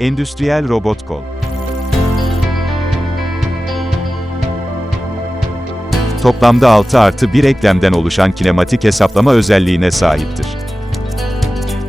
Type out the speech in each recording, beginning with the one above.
Endüstriyel robot kol. Toplamda 6 artı 1 eklemden oluşan kinematik hesaplama özelliğine sahiptir.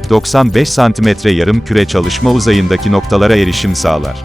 95 cm yarım küre çalışma uzayındaki noktalara erişim sağlar.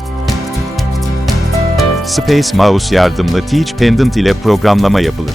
Space Mouse yardımlı Teach Pendant ile programlama yapılır.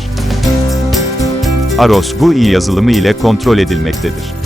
Aros bu iyi yazılımı ile kontrol edilmektedir.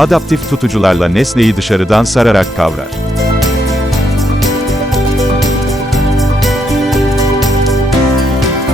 Adaptif tutucularla nesneyi dışarıdan sararak kavrar.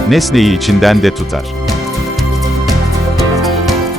Nesneyi içinden de tutar.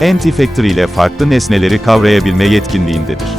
Anti-Factor ile farklı nesneleri kavrayabilme yetkinliğindedir.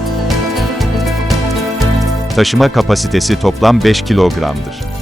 Taşıma kapasitesi toplam 5 kilogramdır.